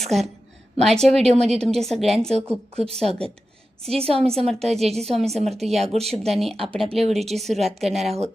नमस्कार. माझ्या व्हिडिओमध्ये तुमच्या सगळ्यांचं खूप खूप स्वागत. श्री स्वामी समर्थ जय जे स्वामी समर्थ या गुड शब्दाने आपण आपल्या व्हिडिओची सुरुवात करणार आहोत.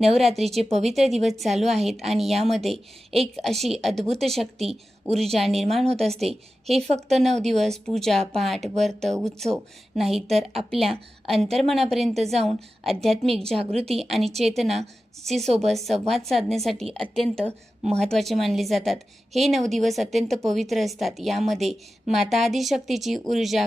नवरात्रीचे पवित्र दिवस चालू आहेत आणि यामध्ये एक अशी अद्भुत शक्ती ऊर्जा निर्माण होत असते. हे फक्त नऊ दिवस पूजा पाठ व्रत उत्सव नाही तर आपल्या अंतर्मनापर्यंत जाऊन आध्यात्मिक जागृती आणि चेतनाची सोबत संवाद साधण्यासाठी अत्यंत महत्त्वाचे मानले जातात. हे नऊ दिवस अत्यंत पवित्र असतात. यामध्ये माता आदिशक्तीची ऊर्जा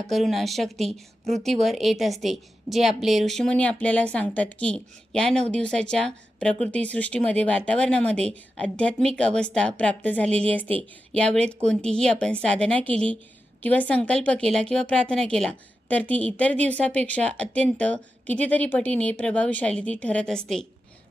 करुणा शक्ती पृथ्वीवर येत असते. जे आपले ऋषीमुनी आपल्याला सांगतात की या नऊ दिवसाच्या प्रकृती सृष्टीमध्ये वातावरणामध्ये आध्यात्मिक अवस्था प्राप्त झालेली असते. यावेळेत कोणतीही आपण साधना केली किंवा संकल्प केला किंवा प्रार्थना केला तर ती इतर दिवसापेक्षा अत्यंत कितीतरी पटीने प्रभावशाली ती ठरत असते.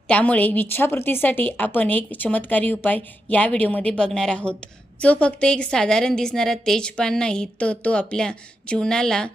त्यामुळे इच्छापूर्तीसाठी आपण एक चमत्कारी उपाय या व्हिडिओमध्ये बघणार आहोत. जो फक्त एक साधारण दिसणारा तेजपान नाही तर तो आपल्या जीवनाला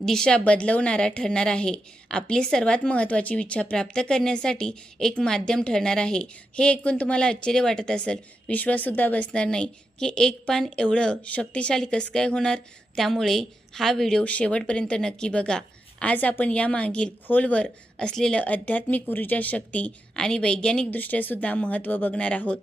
दिशा बदलवणारा ठरणार आहे. आपली सर्वात महत्त्वाची इच्छा प्राप्त करण्यासाठी एक माध्यम ठरणार आहे. हे ऐकून तुम्हाला आश्चर्य वाटत असेल. विश्वाससुद्धा बसणार नाही की एक पान एवढं शक्तिशाली कसं काय होणार? त्यामुळे हा व्हिडिओ शेवटपर्यंत नक्की बघा. आज आपण यामागील खोलवर असलेलं आध्यात्मिक ऊर्जा शक्ती आणि वैज्ञानिकदृष्ट्यासुद्धा महत्त्व बघणार आहोत.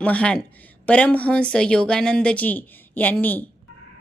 महान परमहंस योगानंदजी यांनी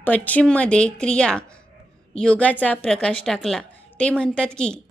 पश्चिममध्ये क्रिया योगाचा प्रकाश टाकला. ते म्हणतात की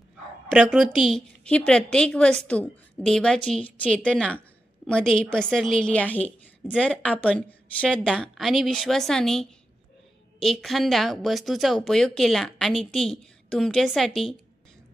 प्रकृती ही प्रत्येक वस्तू देवाची चेतनामध्ये पसरलेली आहे. जर आपण श्रद्धा आणि विश्वासाने एखाद्या वस्तूचा उपयोग केला आणि ती तुमच्यासाठी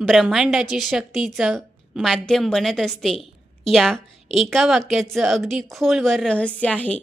ब्रह्मांडाची शक्तीचं माध्यम बनत असते. या एका वाक्याचं अगदी खोलवर रहस्य आहे.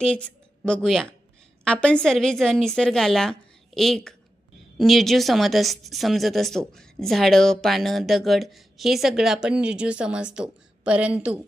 तेच बघूया. आपण सर्वजण निसर्गाला एक निर्जीव समत अस समजत असतो. झाडं पानं दगड हे सगळं आपण निर्जीव समजतो. परंतु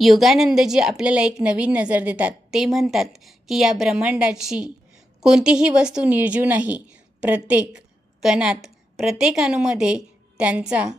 योगानंदजी आपल्याला एक नवीन नजर देतात. ते म्हणतात की या ब्रह्मांडाची कोणतीही वस्तू निर्जीव नाही. प्रत्येक कणात प्रत्येक अणूमध्ये त्यांचा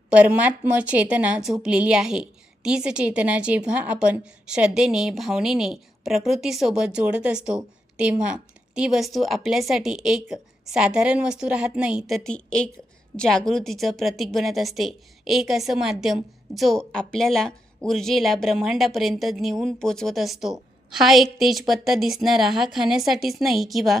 परमात्म चेतना झोपलेली आहे. तीच चेतना जेव्हा आपण श्रद्धेने भावनेने प्रकृतीसोबत जोडत असतो तेव्हा ती वस्तू आपल्यासाठी एक साधारण वस्तू राहत नाही तर ती एक जागृतीचं प्रतीक बनत असते. एक असं माध्यम जो आपल्याला ऊर्जेला ब्रह्मांडापर्यंत नेऊन पोचवत असतो. हा एक तेजपत्ता दिसणारा हा खाण्यासाठीच नाही किंवा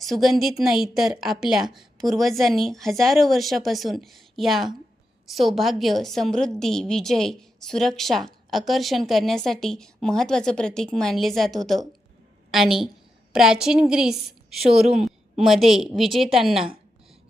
सुगंधित नाही तर आपल्या पूर्वजांनी हजारो वर्षापासून या सौभाग्य समृद्धी विजय सुरक्षा आकर्षण करण्यासाठी महत्त्वाचं प्रतीक मानले जात होतं. आणि प्राचीन ग्रीस शोरूम मध्ये विजेत्यांना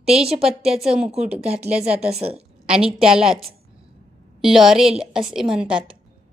तेजपत्त्याचं मुकुट घातलं जात असं आणि त्यालाच लॉरेल असे म्हणतात.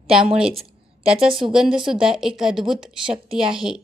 त्यामुळेच त्याचा सुगंधसुद्धा एक अद्भुत शक्ती आहे.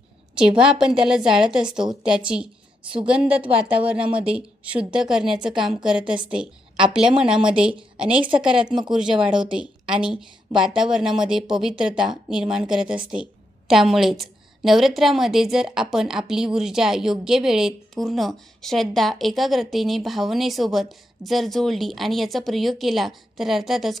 जेव्हा आपण त्याला जाळत असतो त्याची सुगंधत वातावरणामध्ये शुद्ध करण्याचं काम करत असते. आपल्या मनामध्ये अनेक सकारात्मक ऊर्जा वाढवते आणि वातावरणामध्ये पवित्रता निर्माण करत असते. त्यामुळेच नवरात्रामध्ये जर आपण आपली ऊर्जा योग्य वेळेत पूर्ण श्रद्धा एकाग्रतेने भावनेसोबत जर जोडली आणि याचा प्रयोग केला तर अर्थातच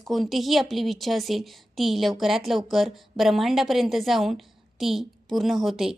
कोणतीही आपली इच्छा असेल ती लवकरात लवकर ब्रह्मांडापर्यंत जाऊन ती पूर्ण होते.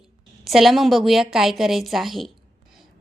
चला मग बघूया काय करायचं आहे.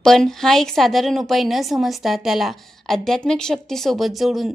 पण हा एक साधारण उपाय न समजता त्याला आध्यात्मिक शक्तीसोबत जोडून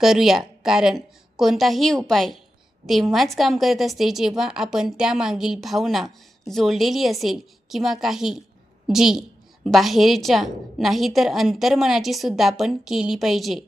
करूया कारण कोणताही उपाय तेव्हाच काम करत असते जेव्हा आपण त्यामागील भावना जोडलेली असेल किंवा काही जी बाहेरच्या नाही तर अंतर्मनाची सुद्धा आपण केली पाहिजे.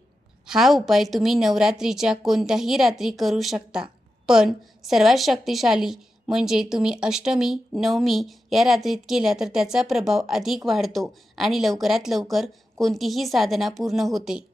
हा उपाय तुम्ही नवरात्रीच्या कोणत्याही रात्री करू शकता. पण सर्वात शक्तिशाली म्हणजे तुम्ही अष्टमी नवमी या रात्रीत केला तर त्याचा प्रभाव अधिक वाढतो आणि लवकरात लवकर कोणतीही साधना पूर्ण होते.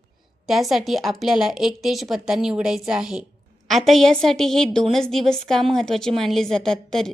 त्यासाठी आपल्याला एक तेजपत्ता निवडायचा आहे. आता यासाठी हे दोनच दिवस का महत्त्वाचे मानले जातात? तर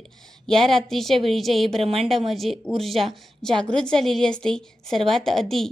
या रात्रीच्या वेळी जे ब्रह्मांडामध्ये ऊर्जा जागृत झालेली असते. सर्वात आधी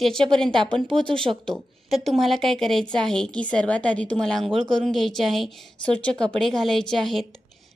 त्याच्यापर्यंत आपण पोचू शकतो. तर तुम्हाला काय करायचं आहे की सर्वात आधी तुम्हाला आंघोळ करून घ्यायचे आहे स्वच्छ कपडे घालायचे आहेत.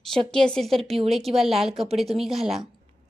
शक्य असेल तर पिवळे किंवा लाल कपडे तुम्ही घाला.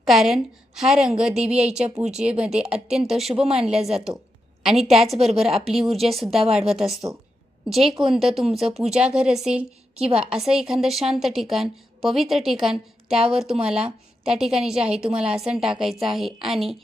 कारण हा रंग देवी आईच्या पूजेमध्ये अत्यंत शुभ मानला जातो आणि त्याचबरोबर आपली ऊर्जासुद्धा वाढवत असतो. जे कोणतं तुमचं पूजाघर असेल किंवा असं एखादं शांत ठिकाण पवित्र ठिकाण त्यावर तुम्हाला त्या ठिकाणी जे आहे तुम्हाला आसन टाकायचं आहे आणि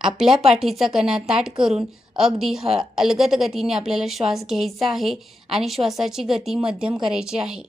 आपल्या पाठीचा कणा ताट करून अगदी ह अलगद गतीने आपल्याला श्वास घ्यायचा आहे आणि श्वासाची गती मध्यम करायची आहे.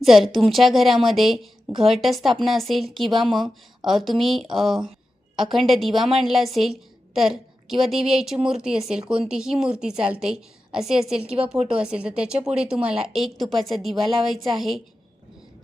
जर तुमच्या घरामध्ये घटस्थापना असेल किंवा मग तुम्ही अखंड दिवा मांडला असेल तर किंवा देवी आईची मूर्ती असेल कोणतीही मूर्ती चालते असे असेल किंवा फोटो असेल तर त्याच्या पुढे तुम्हाला एक तुपाचा दिवा लावायचा आहे.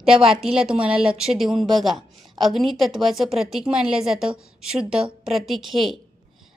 त्या वातीला तुम्हाला लक्ष देऊन बघा. अग्नितत्वाचं प्रतीक मानलं जातं. शुद्ध प्रतीक हे.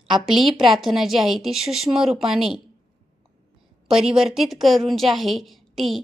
आपली प्रार्थना जी आहे ती सूक्ष्म रूपाने परिवर्तित करून जी आहे ती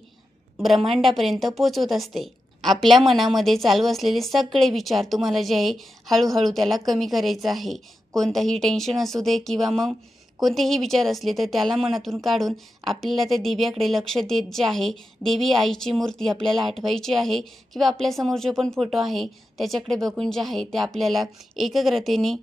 ब्रह्मांडापर्यंत पोचवत असते. आपल्या मनामध्ये चालू असलेले सगळे विचार तुम्हाला जे आहे हळूहळू त्याला कमी करायचं आहे. कोणतंही टेन्शन असू दे किंवा मग कोणतेही विचार असले तर त्याला मनातून काढून आपल्याला त्या देवीकडे लक्ष देत जे आहे देवी आईची मूर्ती आपल्याला आठवायची आहे किंवा आपल्यासमोर जो पण फोटो आहे त्याच्याकडे बघून जे आहे ते आपल्याला एकाग्रतेने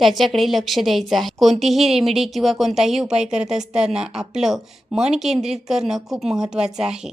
त्याच्याकडे लक्ष द्यायचं आहे. कोणतीही रेमेडी किंवा कोणताही उपाय करत असताना आपलं मन केंद्रित करणं खूप महत्त्वाचं आहे.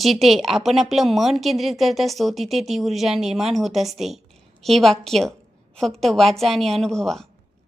जिथे आपण आपलं मन केंद्रित करत असतो तिथे ती ऊर्जा निर्माण होत असते. हे वाक्य फक्त वाचा आणि अनुभवा.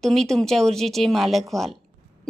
तुम्ही तुमच्या ऊर्जेचे मालक व्हाल.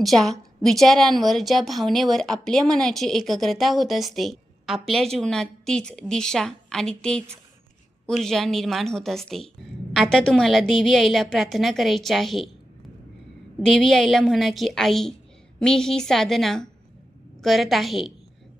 ज्या विचारांवर ज्या भावनेवर आपल्या मनाची एकाग्रता होत असते आपल्या जीवनात तीच दिशा आणि तेच ऊर्जा निर्माण होत असते. आता तुम्हाला देवी आईला प्रार्थना करायची आहे. देवी आईला म्हणा की आई मी ही साधना करत आहे.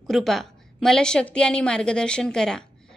कृपा मला शक्ती आणि मार्गदर्शन करा.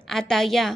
आता या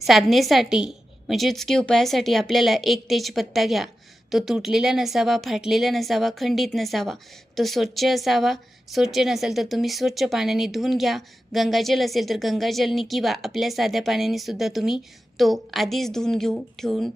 साधनेसाठी म्हणजेच की उपायासाठी आपल्याला एक तेजपत्ता घ्या. तो तुटलेला नसावा फाटलेला नसावा खंडित नसावा तो स्वच्छ असावा स्वच्छ नसेल तर तुम्ही स्वच्छ पाण्याने धुवून घ्या. गंगाजल असेल तर गंगाजलनी किंवा आपल्या साध्या पाण्याने सुद्धा तुम्ही तो आधीच धुवून घेऊ ठेवून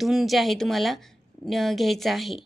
धुवून जे आहे तुम्हाला घ्यायचा आहे.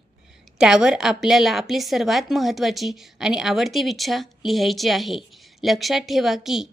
त्यावर आपल्याला आपली सर्वात महत्त्वाची आणि आवडती विच्छा लिहायची आहे. लक्षात ठेवा की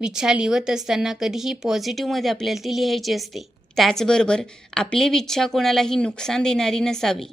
विच्छा लिहत असताना कधीही पॉझिटिव्हमध्ये आपल्याला ती लिहायची असते. त्याचबरोबर आपली विच्छा कोणालाही नुकसान देणारी नसावी.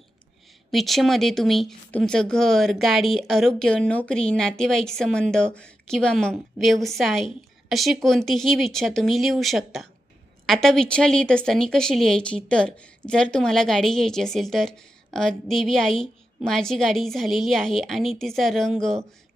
विच्छेमध्ये तुम्ही तुमचं घर गाडी आरोग्य नोकरी नातेवाईक संबंध किंवा मग व्यवसाय अशी कोणतीही विच्छा तुम्ही लिहू शकता. आता विच्छा लिहित असताना कशी लिहायची? तर जर तुम्हाला गाडी घ्यायची असेल तर देवी आई माझी गाडी झालेली आहे आणि तिचा रंग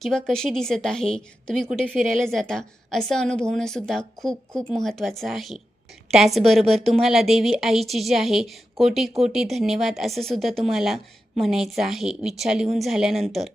किंवा कशी दिसत आहे तुम्ही कुठे फिरायला जाता असं अनुभवणंसुद्धा खूप खूप महत्त्वाचं आहे. त्याचबरोबर तुम्हाला देवी आईची जी आहे कोटी कोटी धन्यवाद असं सुद्धा तुम्हाला म्हणायचं आहे. विच्छा लिहून झाल्यानंतर.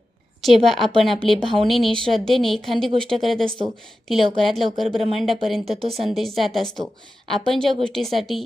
जेव्हा आपण आपले भावनेने श्रद्धेने एखादी गोष्ट करत असतो ती लवकरात लवकर ब्रह्मांडापर्यंत तो संदेश जात असतो. आपण ज्या गोष्टीसाठी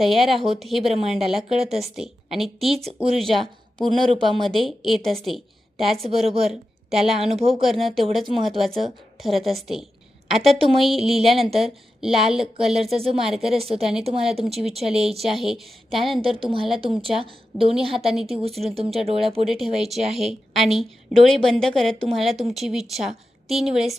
तयार आहोत हे ब्रह्मांडाला कळत असते आणि तीच ऊर्जा पूर्ण रूपामध्ये येत असते. त्याचबरोबर त्याला अनुभव करणं तेवढंच महत्त्वाचं ठरत असते. आता तुम्ही लिहिल्यानंतर लाल कलरचा जो मार्कर असतो त्याने तुम्हाला तुमची विच्छा लिहायची आहे. त्यानंतर तुम्हाला तुमच्या दोन्ही हाताने ती उचलून तुमच्या डोळ्यापुढे ठेवायची आहे आणि डोळे बंद करत तुम्हाला तुमची विच्छा तीन वेळेस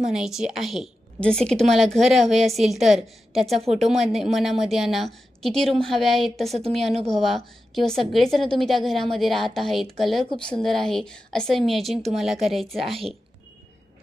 म्हणायची आहे. जसे की तुम्हाला घर हवे असेल तर त्याचा फोटो मन मनामध्ये आणा. किती रूम हव्या आहेत तसं तुम्ही अनुभवा. किंवा सगळेजण तुम्ही त्या घरामध्ये राहत आहेत. कलर खूप सुंदर आहे असं इमॅजिन तुम्हाला करायचं आहे.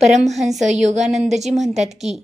परमहंस योगानंदजी म्हणतात की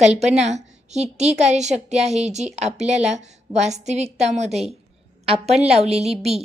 कल्पना ही ती कार्यशक्ती आहे जी आपल्याला वास्तविकतामध्ये आपण लावलेली बी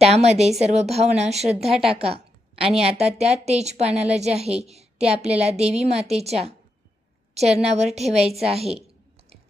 त्यामध्ये सर्व भावना श्रद्धा टाका आणि आता त्या तेजपानाला जे आहे ते आपल्याला देवी मातेच्या चरणावर ठेवायचं आहे.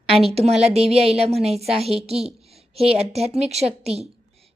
आणि तुम्हाला देवी आईला म्हणायचं आहे की हे आध्यात्मिक शक्ती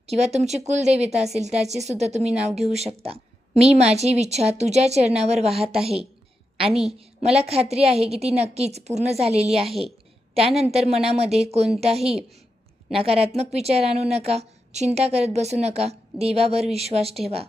किंवा तुमची कुलदेवता असेल त्याचे सुद्धा तुम्ही नाव घेऊ शकता. मी माझी इच्छा तुझ्या चरणावर वाहत आहे. आणि मला खात्री आहे की ती नक्कीच पूर्ण झालेली आहे. त्यानंतर मनामध्ये कोणताही नकारात्मक विचार आणू नका चिंता करत बसू नका देवावर विश्वास ठेवा.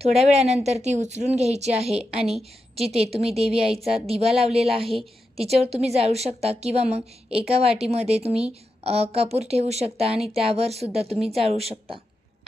थोड्या वेळानंतर ती उचलून घ्यायची आहे आणि जिथे तुम्ही देवी आईचा दिवा लावलेला आहे तिच्यावर तुम्ही जाळू शकता किंवा मग एका वाटीमध्ये तुम्ही कापूर ठेवू शकता आणि त्यावर सुद्धा तुम्ही जाळू शकता.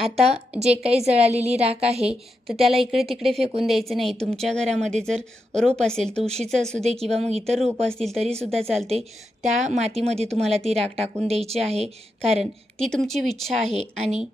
आता जे काही जळालेली राख आहे तर त्याला इकडे तिकडे फेकून द्यायचं नाही. तुमच्या घरामध्ये जर रोप असेल तुळशीचं असू दे किंवा मग इतर रोप असतील तरीसुद्धा चालते. त्या मातीमध्ये तुम्हाला ती राख टाकून द्यायची आहे कारण ती तुमची इच्छा आहे आणि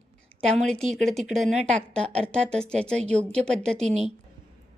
त्यामुळे ती इकडं तिकडं न टाकता अर्थातच त्याचं योग्य पद्धतीने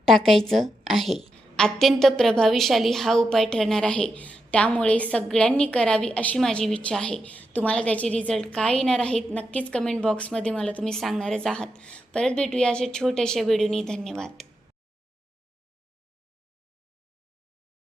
टाकायचं आहे. अत्यंत प्रभावीशाली हा उपाय ठरणार आहे. त्यामुळे सगळ्यांनी करावी अशी माझी इच्छा आहे. तुम्हाला त्याचे रिझल्ट काय येणार आहेत नक्कीच कमेंट बॉक्समध्ये मला तुम्ही सांगणारच आहात. परत भेटूया अशा छोट्याशा व्हिडिओनी धन्यवाद.